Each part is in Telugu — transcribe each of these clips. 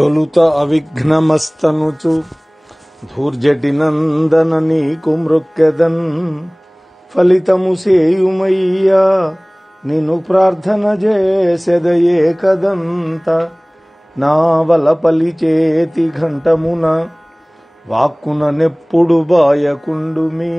తొలుత అవిఘ్నమస్తనుచు. ధూర్జటి నందన నీకు మృక్కెదన్. ఫలితము సేయుమయ్యా నిను ప్రార్థన చేసెదయే కదంత నావల పలిచేతి ఘంటమున వాక్కున నెప్పుడు బాయకుండు మీ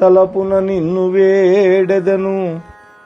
తలపున నిన్ను వేడెదను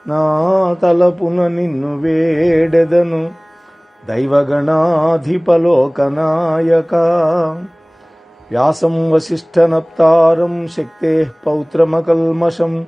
నా తలపున నిన్ను వేడెదను. దైవగణాధిపలోకనాయక. వ్యాసం వసిష్ఠనప్తారం శక్తే పౌత్రమకల్మషం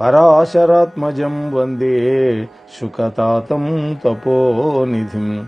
పరాశరాత్మజం వందే శుకతాతం తపోనిధిం.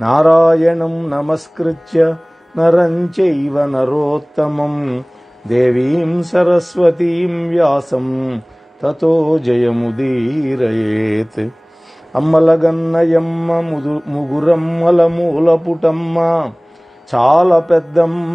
నారాయణం నమస్కృత్య నరం చైవ నరోత్తమం. దేవీం సరస్వతీం వ్యాసం తతో జయముదీరయేత్. అమ్మలగన్నయమ్మ ముదు ముగురమ్మల మూలపుటమ్మ చాలా పెద్దమ్మ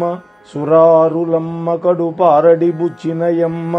సురారులమ్మ కడు పారడి బుచ్చినయమ్మ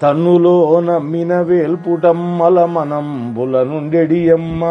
తన్నులో నమ్మిన వేల్పుటమ్మల మనంబుల నుండెడియమ్మ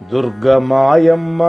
దుర్గమాయమ్మ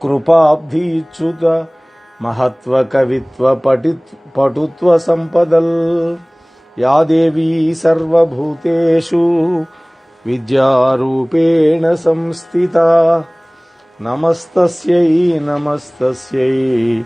కృపాబ్ధీచ్యుత మహత్వ కవిత్వ పటి పటుత్వ సంపదల్ యాదేవీ సర్వభూతేషు విద్యారూపేణ సంస్థిత నమస్తస్యై నమస్తస్యై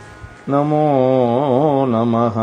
నమో నమః.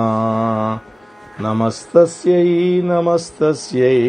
నమస్తస్యై నమస్తస్యై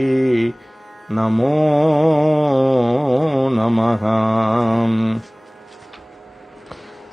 నమో నమః.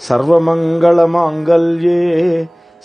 సర్వమంగళమాంగళ్యే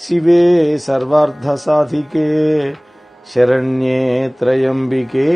శివే సర్వార్ధసాధికే शरण्ये त्र्यम्बिके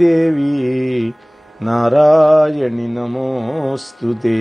देवी नारायणि नमोऽस्तु ते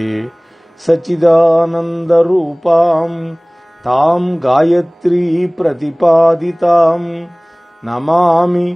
सचिदानन्दरूपां तां गायत्री प्रतिपादितां नमामि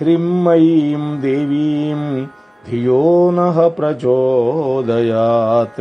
ह्रीं देवीं धियो नः प्रचोदयात्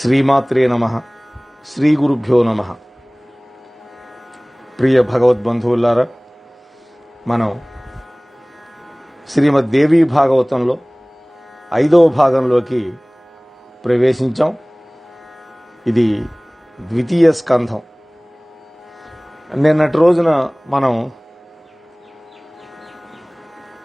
श्रीमात्रे नमः श्रीगुरुभ्यो नमः ప్రియ భగవద్బంధువులారా మనం శ్రీమద్ దేవీ భాగవతంలో ఐదవ భాగంలోకి ప్రవేశించాం. ఇది ద్వితీయ స్కంధం. నిన్నటి రోజున మనం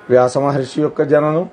వ్యాసమహర్షి యొక్క జననం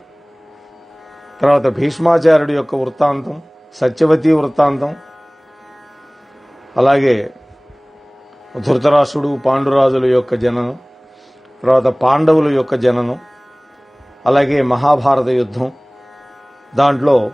తర్వాత భీష్మాచార్యుడి యొక్క వృత్తాంతం సత్యవతి వృత్తాంతం అలాగే ధృతరాష్ట్రుడు పాండురాజుల యొక్క జననం తర్వాత పాండవుల యొక్క జననం అలాగే మహాభారత యుద్ధం. దాంట్లో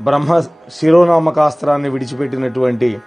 బ్రహ్మ శిరోనామకాస్త్రాన్ని విడిచిపెట్టినటువంటి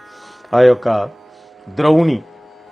ఆ యొక్క ద్రౌణి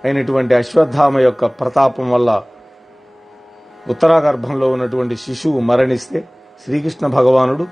అయినటువంటి అశ్వత్థామ యొక్క ప్రతాపం వల్ల ఉత్తరాగర్భంలో ఉన్నటువంటి శిశువు మరణిస్తే శ్రీకృష్ణ భగవానుడు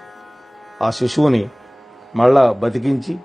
ఆ శిశువుని మళ్ళా బతికించి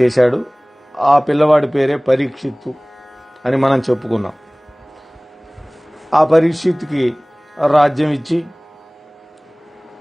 చేశాడు. ఆ పిల్లవాడి పేరే పరీక్షిత్తు అని మనం చెప్పుకున్నాం. ఆ పరీక్షిత్తుకి రాజ్యం ఇచ్చి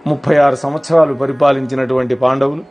ముప్పై ఆరు సంవత్సరాలు పరిపాలించినటువంటి పాండవులు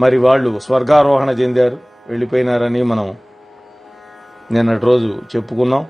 మరి వాళ్ళు స్వర్గారోహణ చెందారు వెళ్ళిపోయినారని మనం నిన్నటి రోజు చెప్పుకున్నాం.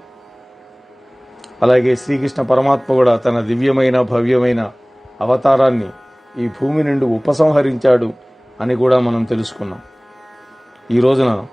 అలాగే శ్రీకృష్ణ పరమాత్మ కూడా తన దివ్యమైన భవ్యమైన అవతారాన్ని ఈ భూమి నుండి ఉపసంహరించాడు అని కూడా మనం తెలుసుకున్నాం. ఈ రోజున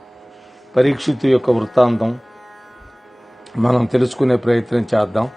పరీక్షిత్తు యొక్క వృత్తాంతం మనం తెలుసుకునే ప్రయత్నం చేద్దాం.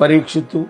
పరీక్షిత్తు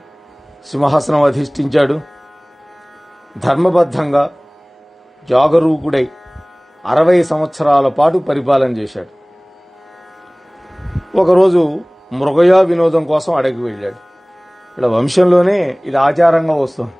సింహాసనం అధిష్ఠించాడు. ధర్మబద్ధంగా జాగరూకుడై అరవై సంవత్సరాల పాటు పరిపాలన చేశాడు. ఒకరోజు మృగయా వినోదం కోసం అడగి వెళ్ళాడు. ఇక్కడ వంశంలోనే ఇది ఆచారంగా వస్తుంది.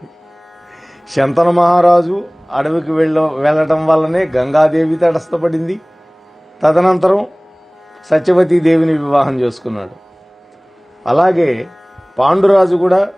శంతన మహారాజు అడవికి వెళ్ళ వెళ్ళటం వల్లనే గంగాదేవి తటస్థపడింది. తదనంతరం సత్యవతీ దేవిని వివాహం చేసుకున్నాడు. అలాగే పాండురాజు కూడా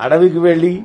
అడవికి వెళ్ళి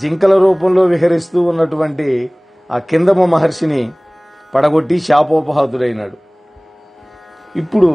జింకల రూపంలో విహరిస్తూ ఉన్నటువంటి ఆ కిందమ మహర్షిని పడగొట్టి శాపోపహాతుడైనాడు. ఇప్పుడు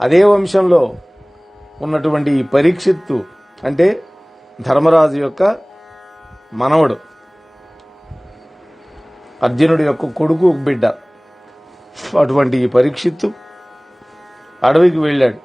అదే వంశంలో ఉన్నటువంటి ఈ పరీక్షిత్తు అంటే ధర్మరాజు యొక్క మనవడు. అర్జునుడి యొక్క కొడుకు బిడ్డ. అటువంటి ఈ పరీక్షిత్తు అడవికి వెళ్ళాడు.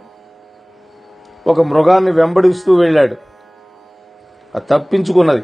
ఒక మృగాన్ని వెంబడిస్తూ వెళ్ళాడు. అది తప్పించుకున్నది.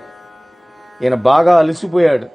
ఈయన బాగా అలసిపోయాడు.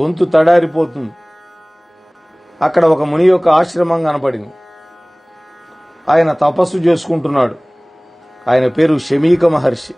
గొంతు తడారిపోతుంది. అక్కడ ఒక ముని యొక్క ఆశ్రమం కనపడింది. ఆయన తపస్సు చేసుకుంటున్నాడు. ఆయన పేరు శమీక మహర్షి.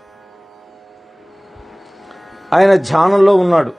ఆయన ధ్యానంలో ఉన్నాడు.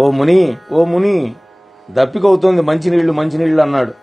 ఓ ముని ఓ ముని దప్పికవుతోంది మంచినీళ్ళు మంచినీళ్ళు అన్నాడు.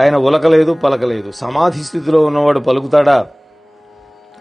ఆయన ఉలకలేదు పలకలేదు. సమాధి స్థితిలో ఉన్నవాడు పలుకుతాడా?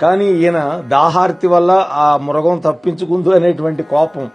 కానీ ఈయన దాహార్తి వల్ల ఆ మృగం తప్పించుకుందు అనేటువంటి కోపం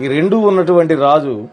ఈ రెండు ఉన్నటువంటి రాజు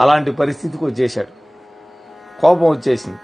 అలాంటి పరిస్థితికి వచ్చేశాడు. కోపం వచ్చేసింది.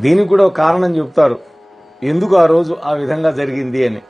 దీనికి కూడా కారణం చెప్తారు. ఎందుకు ఆ రోజు ఆ విధంగా జరిగింది అని.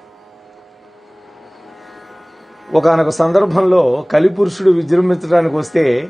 ఒకనొక సందర్భంలో కలిపురుషుడు విజృంభించడానికి వస్తే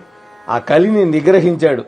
ఆ కలిని నిగ్రహించాడు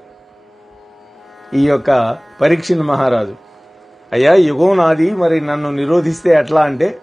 ఈ యొక్క పరీక్షిన్ మహారాజు. అయ్యా యుగం నాది మరి నన్ను నిరోధిస్తే ఎట్లా అంటే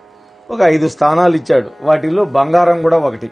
ఒక ఐదు స్థానాలు ఇచ్చాడు. వాటిల్లో బంగారం కూడా ఒకటి.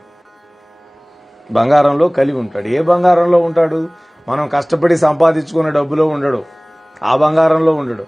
బంగారంలో కలి ఉంటాడు ఏ బంగారంలో ఉంటాడు? మనం కష్టపడి సంపాదించుకున్న డబ్బులో ఉండడు. ఆ బంగారంలో ఉండడు.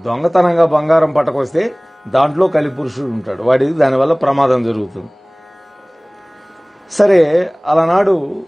దొంగతనంగా బంగారం పట్టకొస్తే దాంట్లో కలిపురుషుడు ఉంటాడు. వాడికి దానివల్ల ప్రమాదం జరుగుతుంది. సరే అలనాడు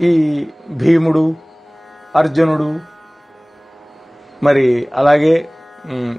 ఈ భీముడు అర్జునుడు మరి అలాగే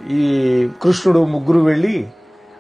ఈ కృష్ణుడు ముగ్గురు వెళ్ళి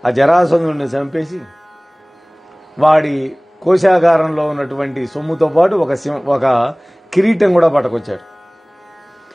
ఆ జరాసంధుడిని చంపేసి వాడి కోశాగారంలో ఉన్నటువంటి సొమ్ముతో పాటు ఒక సింహ- ఒక కిరీటం కూడా పట్టుకొచ్చాడు.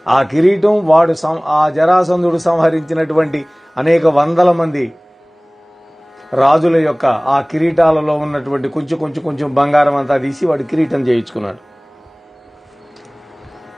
ఆ కిరీటం వాడు సం- ఆ జరాసంధుడు సంహరించినటువంటి అనేక వందల మంది రాజుల యొక్క ఆ కిరీటాలలో ఉన్నటువంటి కొంచెం కొంచెం కొంచెం బంగారం అంతా తీసి వాడు కిరీటం చేయించుకున్నాడు.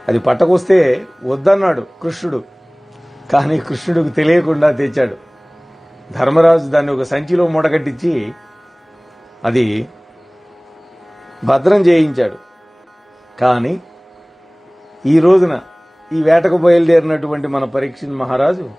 అది పట్టకొస్తే వద్దన్నాడు కృష్ణుడు. కానీ కృష్ణుడికి తెలియకుండా తెచ్చాడు. ధర్మరాజు దాన్ని ఒక సంచిలో మూటగట్టించి అది భద్రం చేయించాడు. కానీ ఈ రోజున ఈ వేటకు బయలుదేరినటువంటి మన పరీక్ష మహారాజు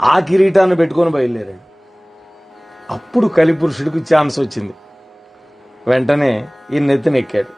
ఆ కిరీటాన్ని పెట్టుకొని బయలుదేరాడు. అప్పుడు కలిపురుషుడికి ఛాన్స్ వచ్చింది. వెంటనే ఈ నెత్తినెక్కాడు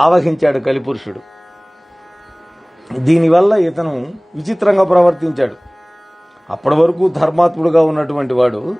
ఆవహించాడు కలిపురుషుడు. దీనివల్ల ఇతను విచిత్రంగా ప్రవర్తించాడు. అప్పటి వరకు ధర్మాత్ముడుగా ఉన్నటువంటి వాడు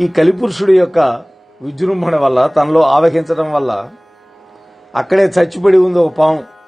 ఈ కలిపురుషుడి యొక్క విజృంభణ వల్ల తనలో ఆవహించడం వల్ల అక్కడే చచ్చిపడి ఉంది ఒక పాము.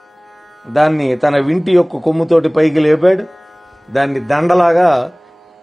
దాన్ని తన వింటి యొక్క కొమ్ముతోటి పైకి లేపాడు. దాన్ని దండలాగా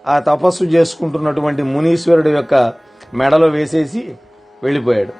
ఆ తపస్సు చేసుకుంటున్నటువంటి మునీశ్వరుడు యొక్క మెడలో వేసేసి వెళ్ళిపోయాడు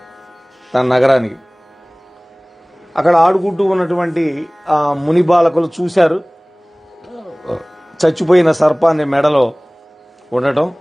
తన నగరానికి. అక్కడ ఆడుకుంటూ ఉన్నటువంటి ఆ ముని బాలకులు చూశారు. చచ్చిపోయిన సర్పాన్ని మెడలో ఉండటం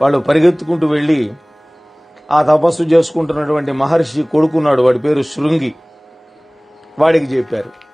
వాళ్ళు పరిగెత్తుకుంటూ వెళ్ళి ఆ తపస్సు చేసుకుంటున్నటువంటి మహర్షి కొడుకున్నాడు వాడి పేరు శృంగి. వాడికి చెప్పారు.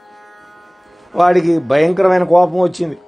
వాడికి భయంకరమైన కోపం వచ్చింది.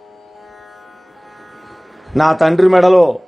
నా తండ్రి మెడలో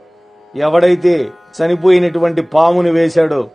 ఎవడైతే చనిపోయినటువంటి పాముని వేశాడో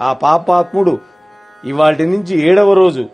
ఆ పాపాత్ముడు ఇవాటి నుంచి ఏడవ రోజు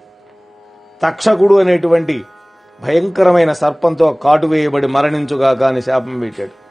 తక్షకుడు అనేటువంటి భయంకరమైన సర్పంతో కాటు వేయబడి మరణించుగా కాని శాపం పెట్టాడు.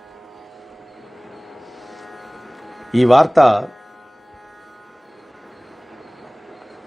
ఈ వార్త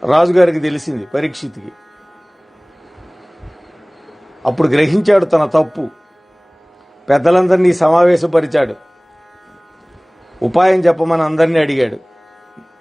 రాజుగారికి తెలిసింది పరీక్షిత్కి. అప్పుడు గ్రహించాడు తన తప్పు. పెద్దలందరినీ సమావేశపరిచాడు. ఉపాయం చెప్పమని అందరినీ అడిగాడు.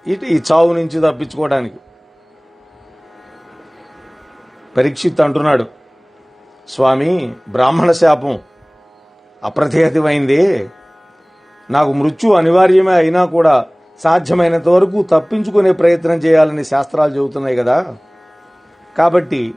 ఇటు ఈ చావు నుంచి తప్పించుకోవడానికి. పరీక్షిత్ అంటున్నాడు స్వామి బ్రాహ్మణ శాపం అప్రతిహతమైంది. నాకు మృత్యు అనివార్యమే అయినా కూడా సాధ్యమైనంత వరకు తప్పించుకునే ప్రయత్నం చేయాలని శాస్త్రాలు చెబుతున్నాయి కదా. కాబట్టి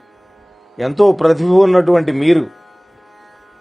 ఎంతో ప్రతిభ ఉన్నటువంటి మీరు.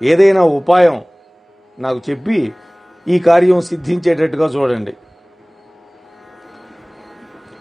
ఏదైనా ఉపాయం నాకు చెప్పి ఈ కార్యం సిద్ధించేటట్టుగా చూడండి.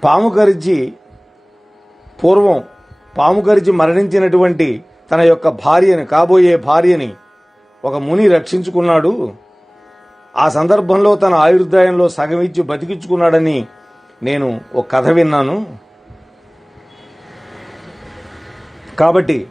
పాము కరిచి పూర్వం పాము కరిచి మరణించినటువంటి తన యొక్క భార్యని కాబోయే భార్యని ఒక ముని రక్షించుకున్నాడు. ఆ సందర్భంలో తన ఆయుర్దాయంలో సగం ఇచ్చి బతికించుకున్నాడని నేను ఒక కథ విన్నాను. కాబట్టి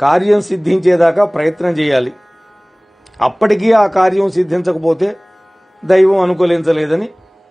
కార్యం సిద్ధించేదాకా ప్రయత్నం చేయాలి. అప్పటికీ ఆ కార్యం సిద్ధించకపోతే దైవం అనుకూలించలేదని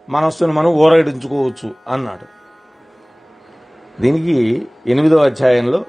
మనస్సును మనం ఊరడించుకోవచ్చు అన్నాడు. దీనికి ఎనిమిదో అధ్యాయంలో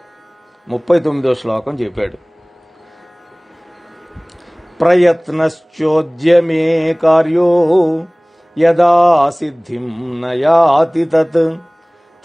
ముప్పై తొమ్మిదో శ్లోకం చెప్పాడు. ప్రయత్నశ్చోద్యమే కార్యో యదా సిద్ధిం నయాతి తత్.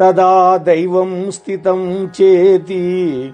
తదా దైవం స్థితం చేతి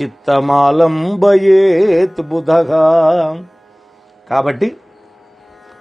చిత్తమాలంబయేత్ బుధగా కాబట్టి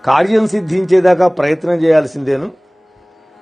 కార్యం సిద్ధించేదాకా ప్రయత్నం చేయాల్సిందేను.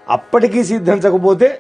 అప్పటికీ సిద్ధించకపోతే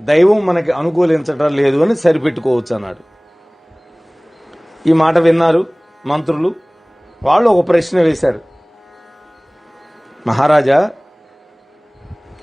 దైవం మనకి అనుకూలించటం లేదు అని సరిపెట్టుకోవచ్చు అన్నాడు. ఈ మాట విన్నారు మంత్రులు. వాళ్ళు ఒక ప్రశ్న వేశారు. మహారాజా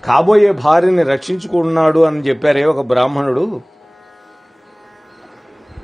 కాబోయే భార్యని రక్షించుకున్నాడు అని చెప్పారే ఒక బ్రాహ్మణుడు.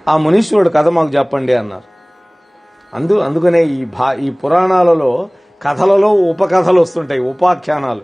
ఆ మునీశ్వరుడు కథ మాకు చెప్పండి అన్నారు. అందు అందుకనే ఈ భా ఈ పురాణాలలో కథలలో ఉపకథలు వస్తుంటాయి ఉపాఖ్యానాలు.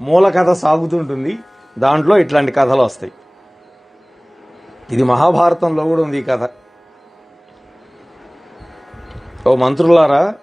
మూల కథ సాగుతుంటుంది దాంట్లో ఇట్లాంటి కథలు వస్తాయి. ఇది మహాభారతంలో కూడా ఉంది ఈ కథ. ఓ మంత్రులారా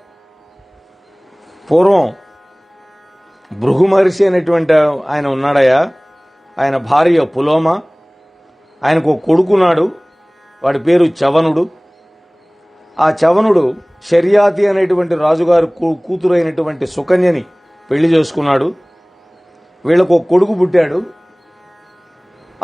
పూర్వం భృగు మహర్షి అనేటువంటి ఆయన ఉన్నాడయ్యా. ఆయన భార్య పులోమ. ఆయనకు ఒక కొడుకున్నాడు వాడి పేరు చవనుడు. ఆ చవనుడు శర్యాతి అనేటువంటి రాజుగారు కూ- కూతురు అయినటువంటి సుకన్యని పెళ్ళి చేసుకున్నాడు. వీళ్ళకు ఒక కొడుకు పుట్టాడు.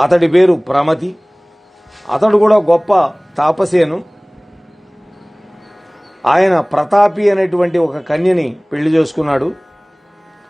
అతడి పేరు ప్రమతి. అతడు కూడా గొప్ప తాపసేను. ఆయన ప్రతాపి అనేటువంటి ఒక కన్యని పెళ్ళి చేసుకున్నాడు.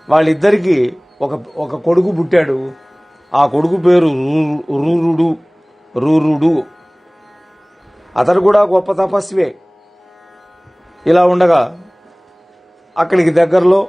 వాళ్ళిద్దరికి ఒక ఒక కొడుకు పుట్టాడు. ఆ కొడుకు పేరు రూ- రూరుడు రూరుడు. అతడు కూడా గొప్ప తపస్వే ఇలా ఉండగా అక్కడికి దగ్గరలో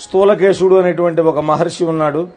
స్థూలకేశుడు అనేటువంటి ఒక మహర్షి ఉన్నాడు.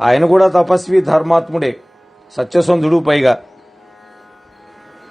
ఆయన కూడా తపస్వి ధర్మాత్ముడే సత్యసంధుడు పైగా.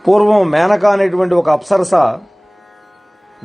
పూర్వం మేనక అనేటువంటి ఒక అప్సరస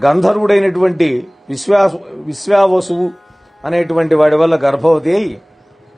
గంధర్వుడైనటువంటి విశ్వా విశ్వావసువు అనేటువంటి వాడి వల్ల గర్భవతి అయి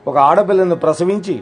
ఒక ఆడపిల్లను ప్రసవించి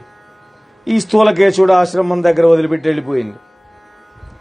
ఈ స్థూలకేశుడు ఆశ్రమం దగ్గర వదిలిపెట్టి వెళ్ళిపోయింది.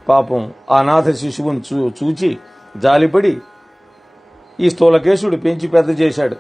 పాపం ఆ నాథ శిశువును చూ చూచి జాలిపడి ఈ స్థూలకేశుడు పెంచి పెద్ద చేశాడు.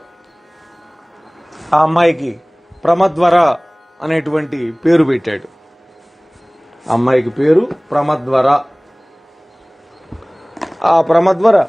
ఆ అమ్మాయికి ప్రమద్వర అనేటువంటి పేరు పెట్టాడు. ఆ అమ్మాయికి పేరు ప్రమద్వర. ఆ ప్రమద్వర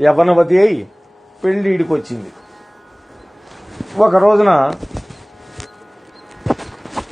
యవనవతి అయి పెళ్ళిడికి వచ్చింది ఒక రోజున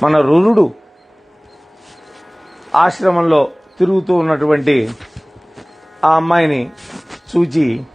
మన రురుడు ఆశ్రమంలో తిరుగుతూ ఉన్నటువంటి ఆ అమ్మాయిని చూచి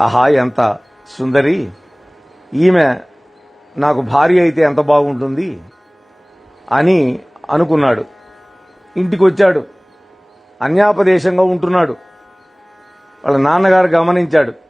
ఆహా ఎంత సుందరి ఈమె నాకు భార్య అయితే ఎంత బాగుంటుంది? అని అనుకున్నాడు. ఇంటికి వచ్చాడు అన్యాపదేశంగా ఉంటున్నాడు. వాళ్ళ నాన్నగారు గమనించాడు.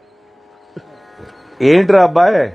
ఏంట్రా అబ్బాయ్?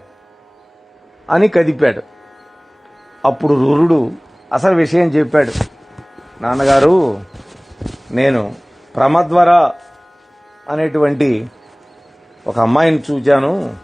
అని కదిపాడు. అప్పుడు రురుడు అసలు విషయం చెప్పాడు. నాన్నగారు నేను ప్రమద్వర అనేటువంటి ఒక అమ్మాయిని చూచాను.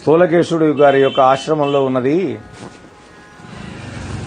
స్థూలకేశుడు గారి యొక్క ఆశ్రమంలో ఉన్నది.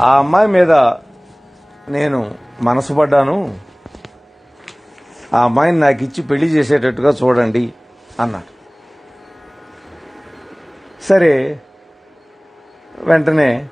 ఆ అమ్మాయి మీద నేను మనసు పడ్డాను. ఆ అమ్మాయిని నాకు ఇచ్చి పెళ్ళి చేసేటట్టుగా చూడండి అన్నాడు. సరే వెంటనే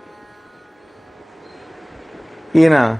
ఈయన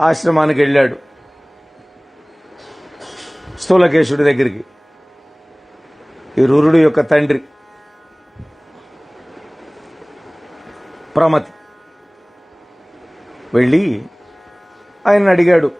ఆశ్రమానికి వెళ్ళాడు స్థూలకేశుడి దగ్గరికి. ఈ రురుడు యొక్క తండ్రి ప్రమతి. వెళ్ళి ఆయన అడిగాడు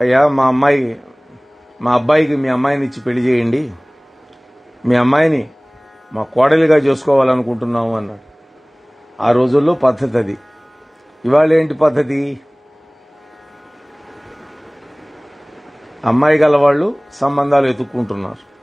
అయ్యా మా అమ్మాయి మా అబ్బాయికి మీ అమ్మాయిని ఇచ్చి పెళ్ళి చేయండి. మీ అమ్మాయిని మా కోడలిగా చేసుకోవాలనుకుంటున్నాము అన్నాడు. ఆ రోజుల్లో పద్ధతి అది. ఇవాళ ఏంటి పద్ధతి? అమ్మాయి గలవాళ్ళు సంబంధాలు ఎత్తుక్కుంటున్నారు.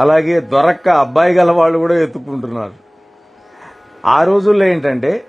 అలాగే దొరక్క అబ్బాయి గలవాళ్ళు కూడా ఎత్తుక్కుంటున్నారు. ఆ రోజుల్లో ఏంటంటే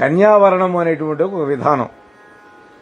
కన్యావరణం అనేటువంటి ఒక విధానం.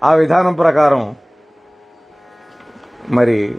ఆ విధానం ప్రకారం మరి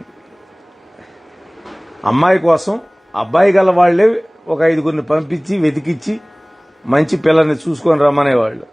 అమ్మాయి కోసం అబ్బాయి గల వాళ్ళే ఒక ఐదుగురిని పంపించి వెతికిచ్చి మంచి పిల్లల్ని చూసుకొని రమ్మనేవాళ్ళు.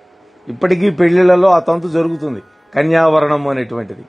ఇప్పటికీ పెళ్ళిళ్ళలో ఆ తంతు జరుగుతుంది. కన్యావరణం అనేటువంటిది.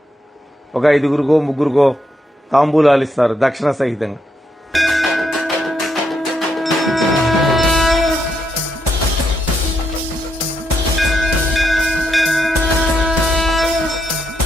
ఒక ఐదుగురికో ముగ్గురికో తాంబూలాలు ఇస్తారు దక్షిణ సహితంగా.